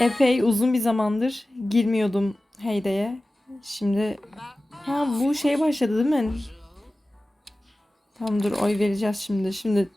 Epey uzun bir zamandır girmiyordum Heyde'ye. Şimdi ha bu şey başladı değil mi? Tamam dur oy vereceğiz şimdi. Şimdi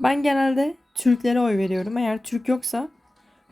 ben genelde Türklere oy veriyorum. Eğer Türk yoksa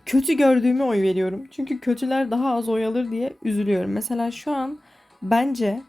kötü gördüğüme oy veriyorum. Çünkü kötüler daha az oy alır diye üzülüyorum. Mesela şu an bence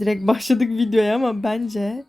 direkt başladık videoya ama bence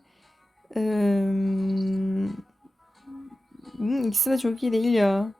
bunun ikisi de çok iyi değil ya.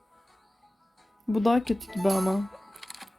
Bu daha kötü gibi ama.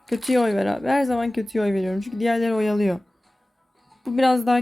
Kötüye oy ver abi. Her zaman kötüye oy veriyorum. Çünkü diğerleri oy alıyor. Bu biraz daha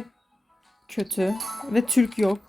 kötü. Ve Türk yok.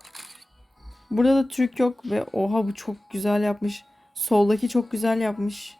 Burada da Türk yok ve oha bu çok güzel yapmış. Soldaki çok güzel yapmış.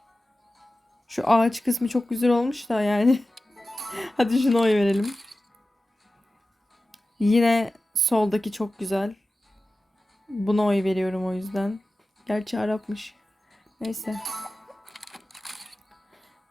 Şu ağaç kısmı çok güzel olmuş da yani. Hadi şuna oy verelim. Yine soldaki çok güzel. Buna oy veriyorum o yüzden. Gerçi Arapmış. Neyse.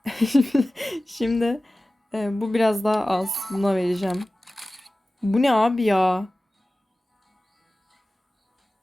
Şimdi e, bu biraz daha az. Buna vereceğim. Bu ne abi ya?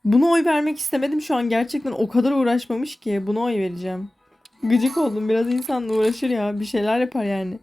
Buna oy vermek istemedim şu an. Gerçekten o kadar uğraşmamış ki. Buna oy vereceğim. Gıcık oldum. Biraz insan uğraşır ya. Bir şeyler yapar yani.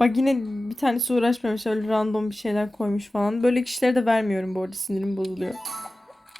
Bak yine bir tanesi uğraşmamış. Öyle random bir şeyler koymuş falan. Böyle kişilere de vermiyorum bu arada. Sinirim bozuluyor.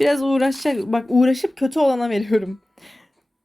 Biraz uğraşacak. Bak uğraşıp kötü olana veriyorum.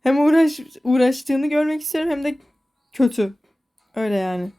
Hem uğraş uğraştığını görmek istiyorum hem de kötü. Öyle yani.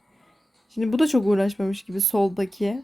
Şimdi bu da çok uğraşmamış gibi soldaki.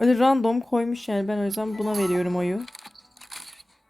Öyle random koymuş yani ben o yüzden buna veriyorum oyu.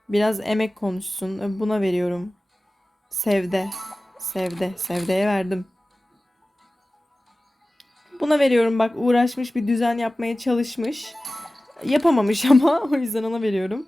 Biraz emek konuşsun. Buna veriyorum. Sevde. Sevde. Sevde'ye verdim. Buna veriyorum bak uğraşmış bir düzen yapmaya çalışmış. Yapamamış ama o yüzden ona veriyorum.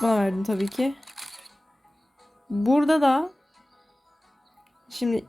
Buna verdim tabii ki. Burada da şimdi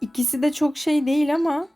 ikisi de çok şey değil ama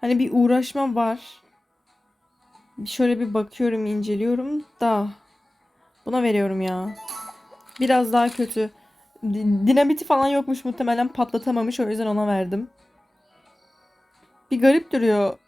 hani bir uğraşma var. Şöyle bir bakıyorum, inceliyorum da buna veriyorum ya. Biraz daha kötü. Di- Dinamiti falan yokmuş muhtemelen patlatamamış o yüzden ona verdim. Bir garip duruyor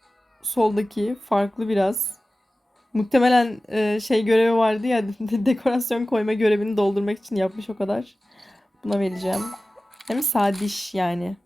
soldaki farklı biraz. Muhtemelen e, şey görevi vardı ya dekorasyon koyma görevini doldurmak için yapmış o kadar. Buna vereceğim. Hem sadiş yani.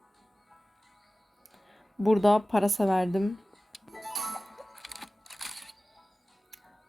Burada parasa verdim.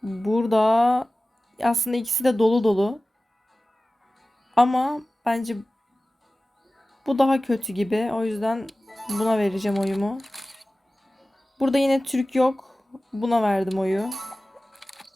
Burada aslında ikisi de dolu dolu. Ama bence bu daha kötü gibi. O yüzden buna vereceğim oyumu. Burada yine Türk yok. Buna verdim oyu.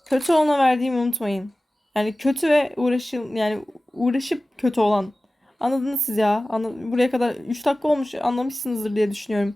Kötü olana verdiğimi unutmayın. Yani kötü ve uğraşın yani uğraşıp kötü olan. Anladınız siz ya. Anla- Buraya kadar 3 dakika olmuş anlamışsınızdır diye düşünüyorum.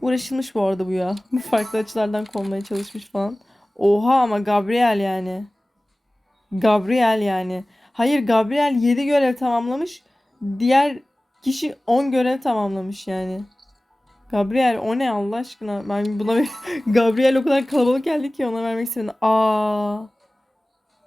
Uğraşılmış bu arada bu ya. Bu farklı açılardan konmaya çalışmış falan. Oha ama Gabriel yani. Gabriel yani. Hayır Gabriel 7 görev tamamlamış. Diğer kişi 10 görev tamamlamış yani. Gabriel o ne Allah aşkına? Ben buna. Gabriel o kadar kalabalık geldi ki ona vermek istedim. Aa.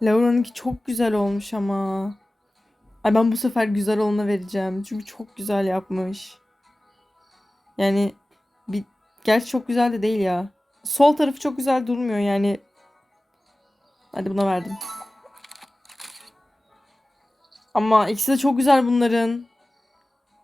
Laura'nınki çok güzel olmuş ama. Ay ben bu sefer güzel olana vereceğim. Çünkü çok güzel yapmış. Yani bir gerçi çok güzel de değil ya. Sol tarafı çok güzel durmuyor yani. Hadi buna verdim. Ama ikisi de çok güzel bunların.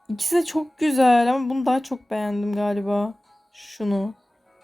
İkisi de çok güzel ama bunu daha çok beğendim galiba. Şunu.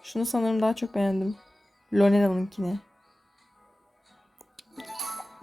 Şunu sanırım daha çok beğendim. Lonela'nınkini.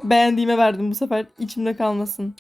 Beğendiğime verdim bu sefer. içimde kalmasın.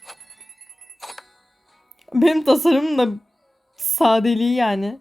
Benim tasarımım da sadeliği yani.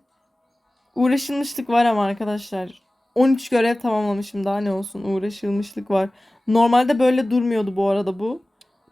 Uğraşılmışlık var ama arkadaşlar. 13 görev tamamlamışım daha ne olsun uğraşılmışlık var. Normalde böyle durmuyordu bu arada bu.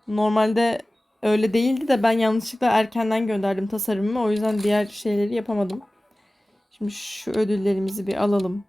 Normalde öyle değildi de ben yanlışlıkla erkenden gönderdim tasarımımı. O yüzden diğer şeyleri yapamadım. Şimdi şu ödüllerimizi bir alalım.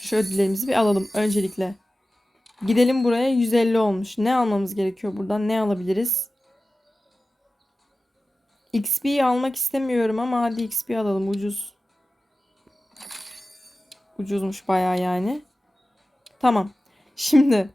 Şu ödüllerimizi bir alalım öncelikle. Gidelim buraya 150 olmuş. Ne almamız gerekiyor buradan? Ne alabiliriz? XP almak istemiyorum ama hadi XP alalım ucuz. Ucuzmuş bayağı yani. Tamam. Şimdi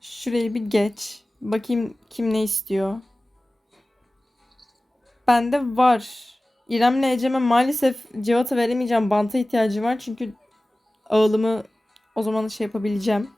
şurayı bir geç. Bakayım kim ne istiyor. Bende var. İrem'le Ecem'e maalesef cevata veremeyeceğim. Banta ihtiyacım var çünkü ağılımı o zaman şey yapabileceğim.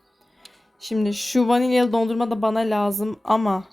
Şimdi şu vanilyalı dondurma da bana lazım ama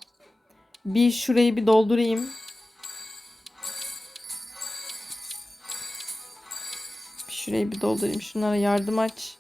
bir şurayı bir doldurayım. Şurayı bir doldurayım. Şunlara yardım aç.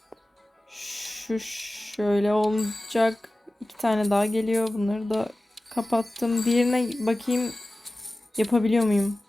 Şu şöyle olacak. İki tane daha geliyor. Bunları da kapattım. Diğerine bakayım yapabiliyor muyum?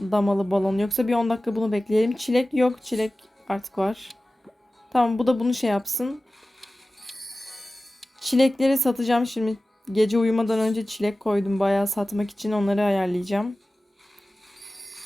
Damalı balon. Yoksa bir 10 dakika bunu bekleyelim. Çilek yok. Çilek artık var. Tamam bu da bunu şey yapsın. Çilekleri satacağım şimdi. Gece uyumadan önce çilek koydum bayağı satmak için onları ayarlayacağım.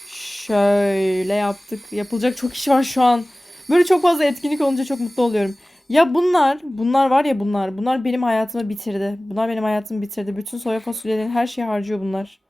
Şöyle yaptık. Yapılacak çok iş var şu an. Böyle çok fazla etkinlik olunca çok mutlu oluyorum. Ya bunlar, bunlar var ya bunlar. Bunlar benim hayatımı bitirdi. Bunlar benim hayatımı bitirdi. Bütün soya fasulyelerin her şeyi harcıyor bunlar.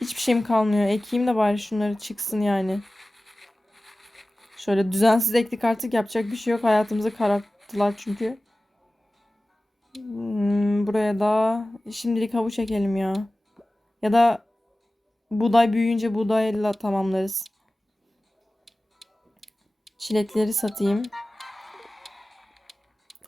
Hiçbir şeyim kalmıyor. Ekeyim de bari şunları çıksın yani. Şöyle düzensiz eklik artık yapacak bir şey yok. Hayatımızı kararttılar çünkü. Hmm, buraya da şimdilik havuç ekelim ya. Ya da buğday büyüyünce buğdayla tamamlarız. Çilekleri satayım.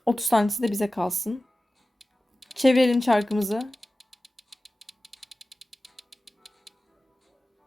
30 tanesi de bize kalsın. Çevirelim çarkımızı.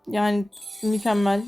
Yani mükemmel.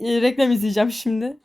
Reklam izleyeceğim şimdi.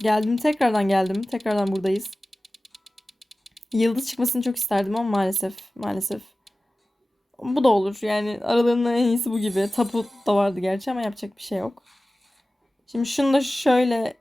Geldim. Tekrardan geldim. Tekrardan buradayız. Yıldız çıkmasını çok isterdim ama maalesef. Maalesef. Bu da olur. Yani aralarından en iyisi bu gibi. Tapu da vardı gerçi ama yapacak bir şey yok. Şimdi şunu da şöyle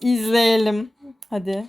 izleyelim. Hadi.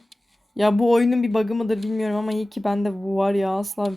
Ya bu oyunun bir bug'ı mıdır bilmiyorum ama iyi ki bende bu var ya. Asla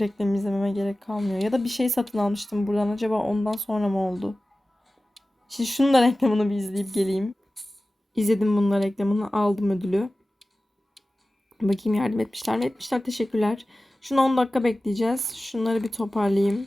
reklam izlememe gerek kalmıyor. Ya da bir şey satın almıştım buradan. Acaba ondan sonra mı oldu? Şimdi şunun da reklamını bir izleyip geleyim. İzledim bunun reklamını. Aldım ödülü. Bakayım yardım etmişler mi? Etmişler. Teşekkürler. Şunu 10 dakika bekleyeceğiz. Şunları bir toparlayayım.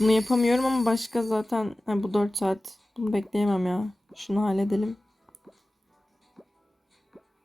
Bunu yapamıyorum ama başka zaten ha, bu 4 saat. Bunu bekleyemem ya. Şunu halledelim.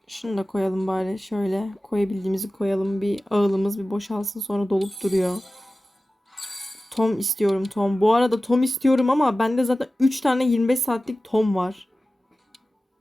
Şunu da koyalım bari. Şöyle koyabildiğimizi koyalım. Bir ağılımız bir boşalsın sonra dolup duruyor. Tom istiyorum Tom. Bu arada Tom istiyorum ama bende zaten 3 tane 25 saatlik Tom var.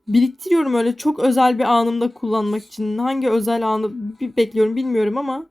Biriktiriyorum öyle çok özel bir anımda kullanmak için. Hangi özel anı bir bekliyorum bilmiyorum ama.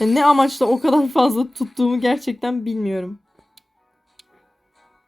Yani ne amaçla o kadar fazla tuttuğumu gerçekten bilmiyorum.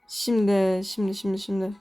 Şimdi, şimdi, şimdi, şimdi.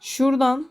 Şuradan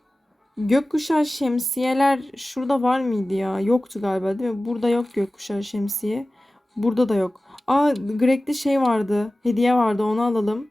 gökkuşağı şemsiyeler şurada var mıydı ya? Yoktu galiba değil mi? Burada yok gökkuşağı şemsiye. Burada da yok. Aa Greg'de şey vardı. Hediye vardı onu alalım.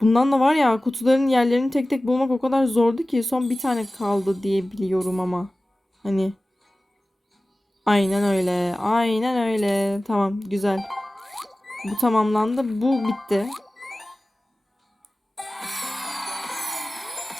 Bundan da var ya kutuların yerlerini tek tek bulmak o kadar zordu ki son bir tane kaldı diye biliyorum ama. Hani. Aynen öyle. Aynen öyle. Tamam güzel. Bu tamamlandı. Bu bitti.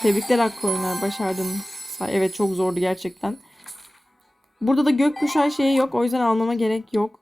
Tebrikler Akkoyunlar. Başardın. Evet çok zordu gerçekten. Burada da gökkuşağı şeyi yok. O yüzden almama gerek yok.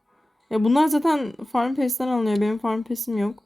Ya bunlar zaten Farm Pass'ten alınıyor. Benim Farm Pass'im yok.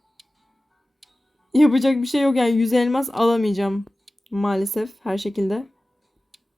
Yapacak bir şey yok yani 100 elmas alamayacağım. Maalesef her şekilde.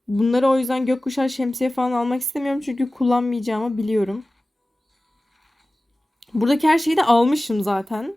Bunları o yüzden gökkuşağı şemsiye falan almak istemiyorum. Çünkü kullanmayacağımı biliyorum. Buradaki her şeyi de almışım zaten.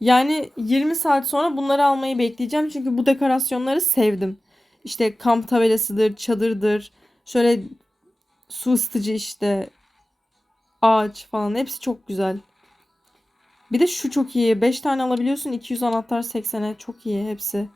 Yani 20 saat sonra bunları almayı bekleyeceğim. Çünkü bu dekorasyonları sevdim. İşte kamp tabelasıdır, çadırdır. Şöyle su ısıtıcı işte ağaç falan hepsi çok güzel. Bir de şu çok iyi. 5 tane alabiliyorsun. 200 anahtar 80'e. Çok iyi hepsi.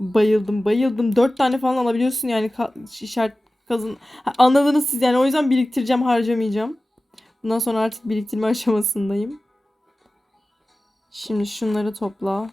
Bayıldım bayıldım. 4 tane falan alabiliyorsun yani ka- işaret kazın. Ha, anladınız siz yani o yüzden biriktireceğim harcamayacağım. Bundan sonra artık biriktirme aşamasındayım. Şimdi şunları topla.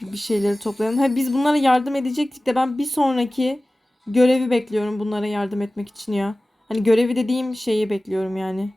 Bir şeyleri toplayalım. Ha, biz bunlara yardım edecektik de ben bir sonraki görevi bekliyorum bunlara yardım etmek için ya. Hani görevi dediğim şeyi bekliyorum yani.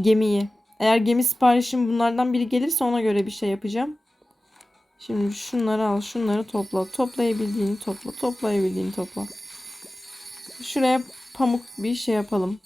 Gemiyi. Eğer gemi siparişim bunlardan biri gelirse ona göre bir şey yapacağım. Şimdi şunları al, şunları topla. Toplayabildiğini topla, toplayabildiğini topla. Şuraya pamuk bir şey yapalım.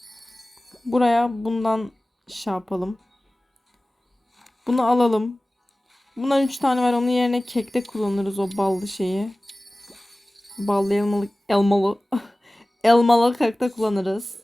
Buraya bundan şey yapalım. Bunu alalım. Bundan 3 tane var. Onun yerine kekte kullanırız o ballı şeyi. Ballı elmalı elmalı elmalı kekte kullanırız.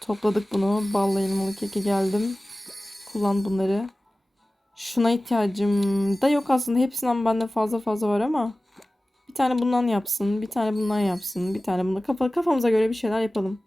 Topladık bunu. Ballı elmalı keke geldim. Kullan bunları. Şuna ihtiyacım da yok aslında. Hepsinden bende fazla fazla var ama Bir tane bundan yapsın. Bir tane bundan yapsın. Bir tane bundan. Kafa, kafamıza göre bir şeyler yapalım.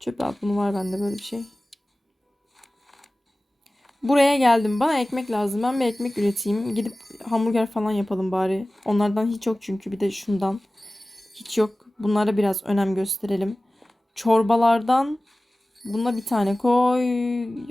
Çöpe at bunu var bende böyle bir şey. Buraya geldim. Bana ekmek lazım. Ben bir ekmek üreteyim. Gidip hamburger falan yapalım bari. Onlardan hiç yok çünkü. Bir de şundan. Hiç yok. Bunlara biraz önem gösterelim. Çorbalardan buna bir tane koy.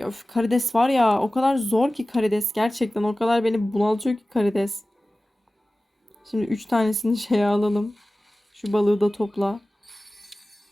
Üf, karides var ya. O kadar zor ki karides. Gerçekten o kadar beni bunaltıyor ki karides. Şimdi 3 tanesini şeye alalım. Şu balığı da topla.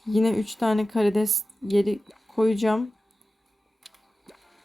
Yine 3 tane karides yeri koyacağım.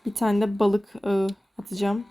Bir tane de balık ağı atacağım.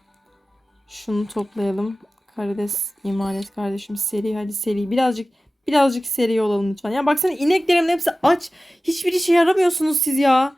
Şunu toplayalım. Karides imal et kardeşim. Seri hadi seri. Birazcık birazcık seri olalım lütfen. Ya baksana ineklerimin hepsi aç. Hiçbir işe yaramıyorsunuz siz ya.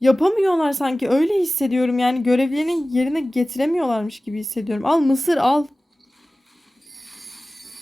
Yapamıyorlar sanki. Öyle hissediyorum yani. Görevlerini yerine getiremiyorlarmış gibi hissediyorum. Al mısır al.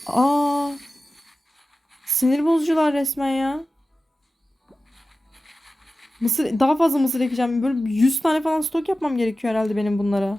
Aa. Sinir bozucular resmen ya. Mısır daha fazla mısır ekeceğim. Böyle 100 tane falan stok yapmam gerekiyor herhalde benim bunlara.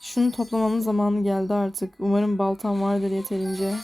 Şunu toplamamın zamanı geldi artık. Umarım baltam vardır yeterince.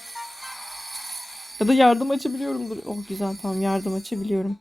Ya da yardım açabiliyorumdur. Oh güzel tamam yardım açabiliyorum.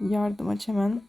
Yardım aç hemen.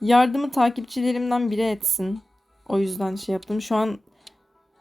Yardımı takipçilerimden biri etsin. O yüzden şey yaptım. Şu an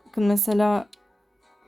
bakın mesela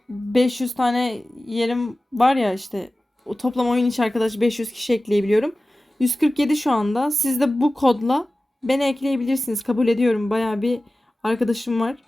500 tane yerim var ya işte o toplam oyun içi arkadaş 500 kişi ekleyebiliyorum. 147 şu anda. Siz de bu kodla beni ekleyebilirsiniz. Kabul ediyorum. Baya bir arkadaşım var.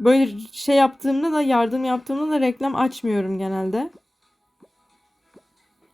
Böyle şey yaptığımda da yardım yaptığımda da reklam açmıyorum genelde.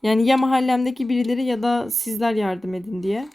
Yani ya mahallemdeki birileri ya da sizler yardım edin diye.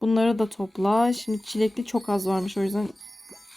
Bunları da topla. Şimdi çilekli çok az varmış o yüzden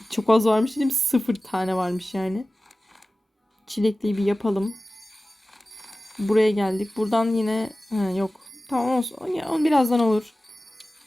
çok az varmış dedim sıfır tane varmış yani. Çilekliyi bir yapalım. Buraya geldik. Buradan yine ha, yok. Tamam olsun. Ya, o birazdan olur.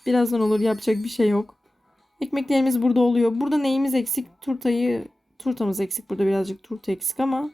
Birazdan olur. Yapacak bir şey yok. Ekmeklerimiz burada oluyor. Burada neyimiz eksik? Turtayı turtamız eksik. Burada birazcık turta eksik ama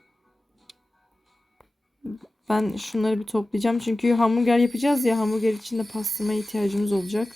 ben şunları bir toplayacağım. Çünkü hamburger yapacağız ya. Hamburger için de pastırmaya ihtiyacımız olacak.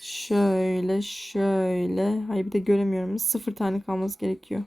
Şöyle şöyle. Hayır bir de göremiyorum. Sıfır tane kalması gerekiyor.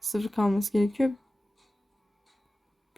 Sıfır kalması gerekiyor.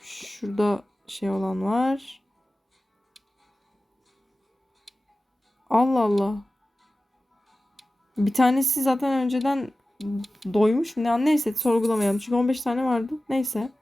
Şurada şey olan var. Allah Allah. Bir tanesi zaten önceden doymuş mu? Ne- Neyse sorgulamayalım. Çünkü 15 tane vardı. Neyse.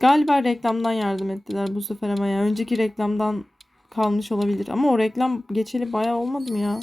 Galiba reklamdan yardım ettiler bu sefer ama ya. Önceki reklamdan kalmış olabilir. Ama o reklam geçeli bayağı olmadı mı ya?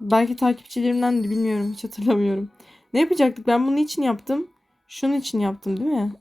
Belki takipçilerimden de bilmiyorum. Hiç hatırlamıyorum. Ne yapacaktık? Ben bunun için yaptım. Şunun için yaptım değil mi?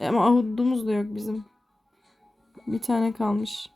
Ama ahudumuz da yok bizim. Bir tane kalmış.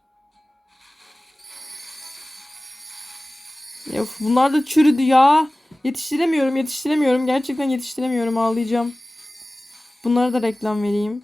Of, bunlar da çürüdü ya. Yetiştiremiyorum, yetiştiremiyorum. Gerçekten yetiştiremiyorum. Ağlayacağım. Bunlara da reklam vereyim.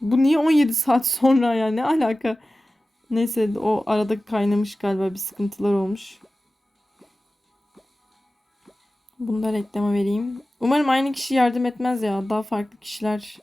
Bu niye 17 saat sonra ya? Ne alaka? Neyse o arada kaynamış galiba bir sıkıntılar olmuş. Bunu da reklama vereyim. Umarım aynı kişi yardım etmez ya. Daha farklı kişiler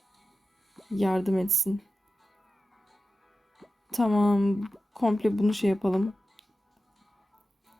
yardım etsin. Tamam. Komple bunu şey yapalım.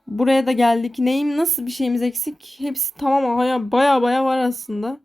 Buraya da geldik. Neyim nasıl bir şeyimiz eksik? Hepsi tamam. Baya baya baya var aslında.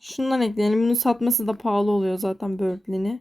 Şundan ekleyelim. Bunu satması da pahalı oluyor zaten böğürtleni.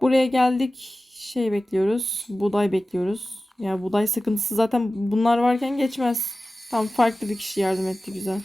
Buraya geldik. Şey bekliyoruz. Buğday bekliyoruz. Ya buğday sıkıntısı zaten bunlar varken geçmez. Tam farklı bir kişi yardım etti güzel.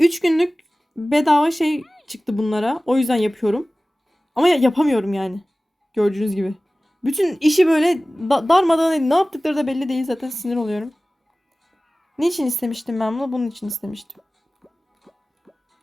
3 günlük bedava şey çıktı bunlara. O yüzden yapıyorum. Ama ya- yapamıyorum yani. Gördüğünüz gibi. Bütün işi böyle da- darmadan ne yaptıkları da belli değil zaten sinir oluyorum. Niçin istemiştim ben bunu? Bunun için istemiştim.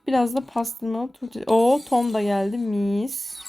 Biraz da pastırmalı turta. Oo Tom da geldi. Mis.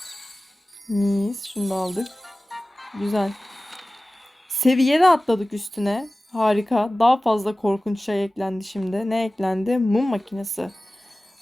Mis. Şunu da aldık. Güzel. Seviye de atladık üstüne. Harika. Daha fazla korkunç şey eklendi şimdi. Ne eklendi? Mum makinesi.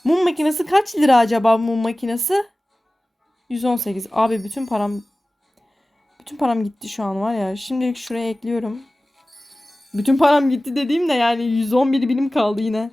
Mum makinesi kaç lira acaba mum makinesi? 118. Abi bütün param bütün param gitti şu an var ya. Şimdilik şuraya ekliyorum. Bütün param gitti dediğim de yani 111 birim kaldı yine.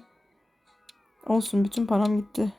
Olsun bütün param gitti.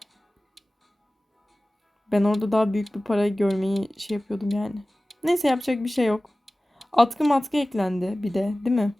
Ben orada daha büyük bir parayı görmeyi şey yapıyordum yani. Neyse yapacak bir şey yok. Atkı matkı eklendi bir de değil mi?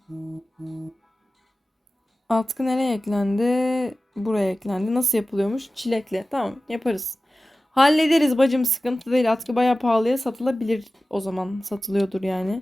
Atkı nereye eklendi? Buraya eklendi. Nasıl yapılıyormuş? Çilekle. Tamam yaparız. Hallederiz bacım sıkıntı değil. Atkı bayağı pahalıya satılabilir o zaman. Satılıyordur yani.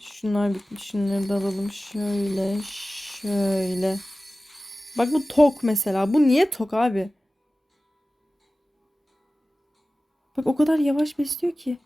Şunlar bitmiş. Şunları da alalım. Şöyle. Şöyle. Bak bu tok mesela. Bu niye tok abi? Bak o kadar yavaş besliyor ki.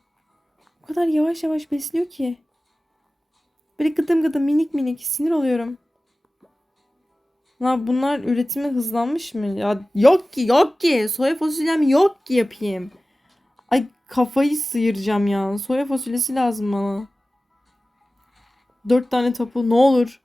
O kadar yavaş yavaş besliyor ki. Böyle gıdım gıdım minik minik sinir oluyorum. La bunlar üretimi hızlanmış mı? Ya yok ki yok ki. Soya fasulyem yok ki yapayım. Ay kafayı sıyıracağım ya. Soya fasulyesi lazım bana. Dört tane tapu ne olur.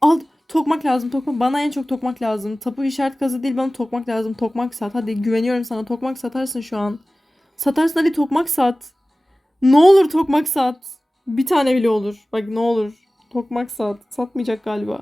Al tokmak lazım tokmak. Bana en çok tokmak lazım. Tapu işaret kazı değil bana tokmak lazım. Tokmak sat. Hadi güveniyorum sana. Tokmak satarsın şu an. Satarsın hadi tokmak sat. Ne olur tokmak sat. Bir tane bile olur. Bak ne olur. Tokmak sat. Satmayacak galiba.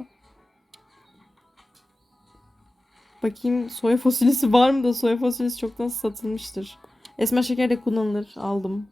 Bakayım soya fasulyesi var mı da soya fasulyesi çoktan satılmıştır. Esmer şeker de kullanılır. Aldım.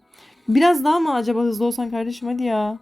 Biraz daha mı acaba hızlı olsan kardeşim hadi ya.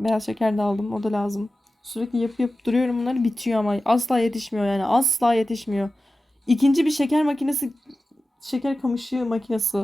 Beyaz şeker de aldım. O da lazım. Sürekli yapıp yapıp duruyorum bunları bitiyor ama asla yetişmiyor yani. Asla yetişmiyor. İkinci bir şeker makinesi şeker kamışı makinesi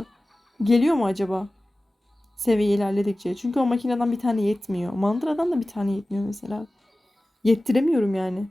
geliyor mu acaba? Seviye ilerledikçe. Çünkü o makineden bir tane yetmiyor. Mandıradan da bir tane yetmiyor mesela. Yettiremiyorum yani.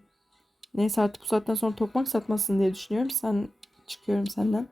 Neyse artık bu saatten sonra tokmak satmazsın diye düşünüyorum. Sen çıkıyorum senden.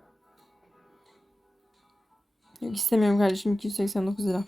Yok istemiyorum kardeşim 289 lira.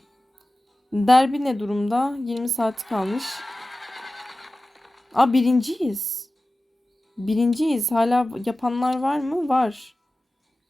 Derbi ne durumda? 20 saati kalmış. Aa birinciyiz. Birinciyiz. Hala yapanlar var mı? Var.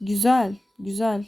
Güzel. Güzel.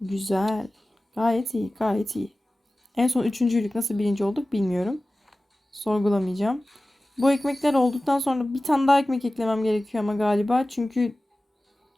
Güzel. Gayet iyi. Gayet iyi. En son üçüncülük nasıl birinci olduk bilmiyorum. Sorgulamayacağım. Bu ekmekler olduktan sonra bir tane daha ekmek eklemem gerekiyor ama galiba. Çünkü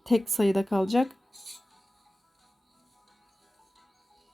tek sayıda kalacak.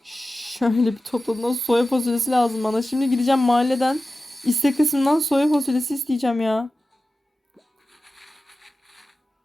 Şöyle bir topladım. Soya fasulyesi lazım bana. Şimdi gideceğim mahalleden istek kısmından soya fasulyesi isteyeceğim ya.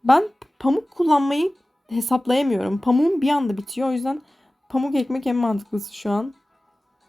Ben pamuk kullanmayı hesaplayamıyorum. Pamuğum bir anda bitiyor. O yüzden pamuk ekmek en mantıklısı şu an.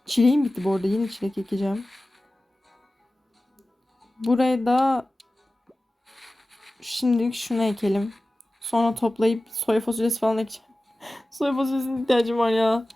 Çileğim bitti bu arada. Yeni çilek ekeceğim. Buraya da şimdilik şunu ekelim. Sonra toplayıp soya fasulyesi falan ekeceğim. soya fasulyesine ihtiyacım var ya.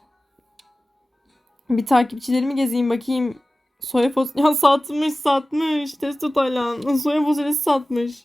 Bir takipçilerimi gezeyim bakayım. Soya fasulyesi... Ya satmış satmış. Testo Taylan. Soya fasulyesi satmış.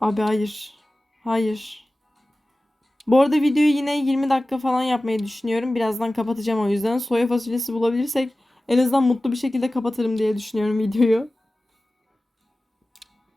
Abi hayır. Hayır. Bu arada videoyu yine 20 dakika falan yapmayı düşünüyorum. Birazdan kapatacağım o yüzden. Soya fasulyesi bulabilirsek en azından mutlu bir şekilde kapatırım diye düşünüyorum videoyu.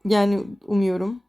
Yani umuyorum.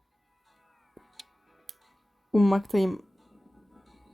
Ummaktayım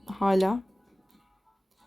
hala.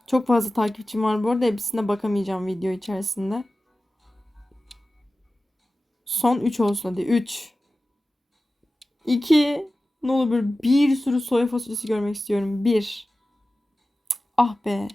Çok fazla takipçim var bu arada. Hepsine bakamayacağım video içerisinde. Son 3 olsun hadi. 3 2 Ne olur böyle bir sürü soya fasulyesi görmek istiyorum. 1 Ah be.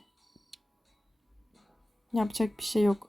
Yapacak bir şey yok.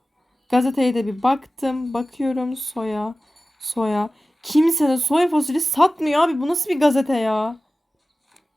Gazeteye de bir baktım. Bakıyorum soya. Soya. Kimse de soya fasulyesi satmıyor abi. Bu nasıl bir gazete ya?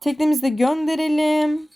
Teknemizde gönderelim.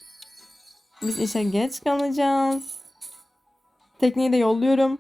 Biz işe geç kalacağız. Tekneyi de yolluyorum.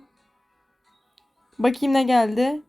Bakayım ne geldi.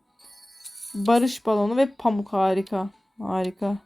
Barış balonu ve pamuk harika. Harika.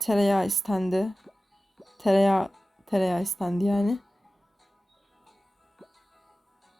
Tereyağı istendi. Tereyağı tereyağı istendi yani.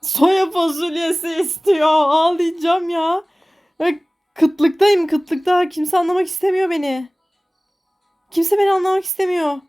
Soya fasulyesi istiyor. Ağlayacağım ya. ya. Kıtlıktayım kıtlıkta. Kimse anlamak istemiyor beni. Kimse beni anlamak istemiyor.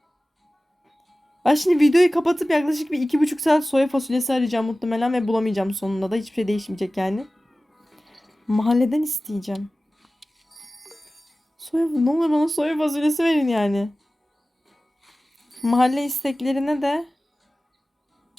Ben şimdi videoyu kapatıp yaklaşık bir iki buçuk saat soya fasulyesi arayacağım muhtemelen ve bulamayacağım sonunda da. Hiçbir şey değişmeyecek yani. Mahalleden isteyeceğim. Soya, ne olur bana soya fasulyesi verin yani. Mahalle isteklerine de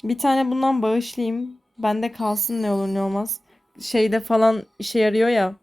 bir tane bundan bağışlayayım. Bende kalsın ne olur ne olmaz. Şeyde falan işe yarıyor ya.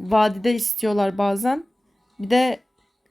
Vadide istiyorlar bazen. Bir de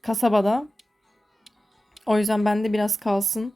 kasabada. O yüzden bende biraz kalsın.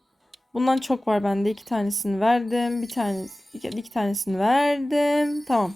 Bundan çok var bende. iki tanesini verdim. Bir tanesi, iki, iki tanesini verdim. Tamam.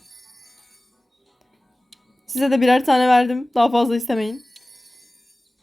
Size de birer tane verdim. Daha fazla istemeyin.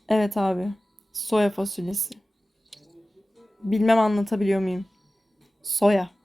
Evet abi. Soya fasulyesi. Bilmem anlatabiliyor muyum? Soya.